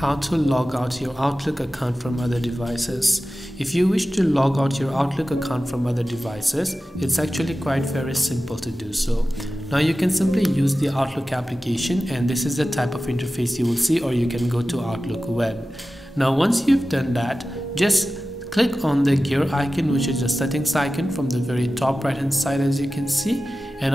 how to log out your Outlook account from other devices. If you wish to log out your Outlook account from other devices, it's actually quite very simple to do so. Now you can simply use the Outlook application and this is the type of interface you will see or you can go to Outlook web. Now once you've done that, just click on the gear icon which is the settings icon from the very top right hand side as you can see and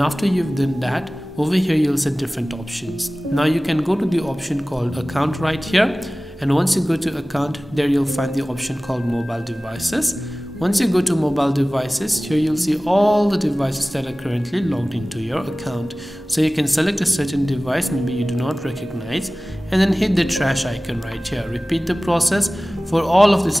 after you've done that over here you'll see different options. Now you can go to the option called account right here. And once you go to account there you'll find the option called mobile devices once you go to mobile devices, here you'll see all the devices that are currently logged into your account. So you can select a certain device, maybe you do not recognize, and then hit the trash icon right here. Repeat the process for all of these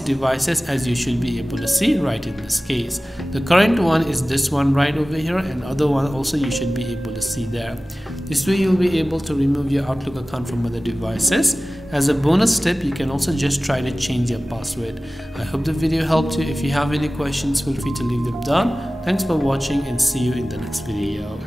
devices as you should be able to see right in this case. The current one is this one right over here and other one also you should be able to see there. This way you'll be able to remove your Outlook account from other devices. As a bonus tip, you can also just try to change your password. I hope the video helped you. If you have any questions, feel free to leave them down. Thanks for watching and see you in the next video.